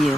છીએ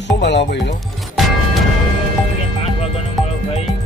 શું બનાવો ભાઈ પાંચ વાગ્યાનો મારો ભાઈ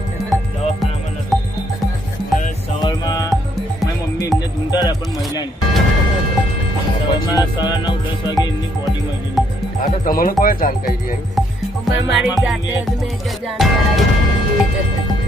દવાખાનામાં નતો સવારમાં મારી મમ્મી એમને ધૂંઢા રહ્યા પણ મહિલાને સવારમાં સવા નવ દસ વાગે એમની બોડી મળી હા તો તમને કોઈ જાણ કરી દે મારી જાતે જ મેં જાણ કરાવી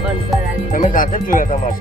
કરાવી. તમે જાતે જ જોયા તમારે?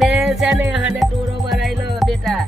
મેં છે ને હને ટોરો ભરાયેલો બેટા.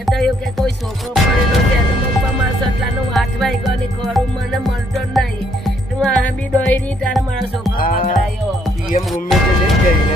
એટલે એવું કે કોઈ છોકરો પડેલો છે. તો પપ્પા મારા સટલાનો હાથ વાગ્યો ને ખરું મને મળતો નહીં. તું આ બી દોડી ત્યારે મારા છોકરો પકડાયો. પીએમ રૂમ જે લઈ ગઈ ને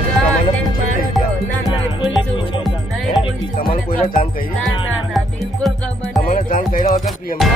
તમને કોઈને જાણ કરી? ના ના ના બિલકુલ ખબર તમને નહીં. જાણ કર્યા વગર પીએમ એ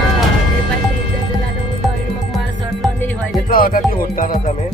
ભાઈ હું કેટલા વાગ્યાથી હોતા હતા તમે?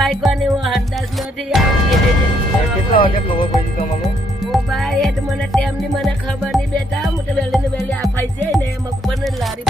વાગ્યા ને હું અંદાજ નથી આવી વાગે ખબર પડી તમને ઓ ભાઈ મને ટેમની મને ખબર નહીં બેટા હું તો વહેલી ને વહેલી આફાઈ છે ને એમ ઉપર ને લારી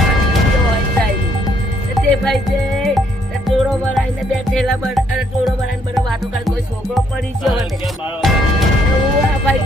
હોય થાય તે ભાઈ તે ટોળો ભરાઈને બેઠેલા અરે ટોળો ભરાઈને બધા વાતો કરે કોઈ છોકરો પડી ગયો ને. હું આ ભાઈ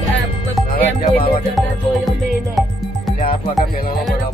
એમ લઈને જતા જોયો મેં એને. એટલે આઠ વાગ્યા.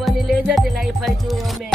બની લઈ જતી એટલે જોયો મેં.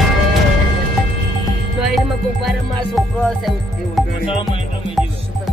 કુંભારે મારો છોકરો ગયો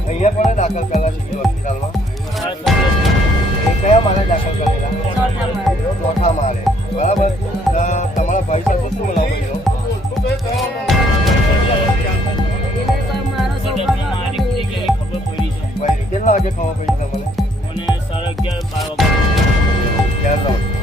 અહીંયા કોને દાખલ કરેલા છે હોસ્પિટલમાં? એ કયા મારે દાખલ કરેલા? ચોથા મારે બરાબર? તમારા ભાઈ સાથે શું બોલાવો પડી કેટલા વાગે ખબર પડી તમને? મને સાડા અગિયાર બાર વાગે.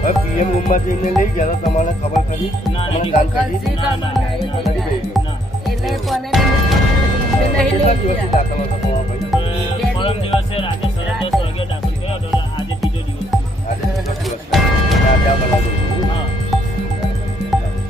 હવે પીએમ રૂમમાં જઈને લઈ ગયા તો તમને ખબર તમને જાણ કરી? yeah.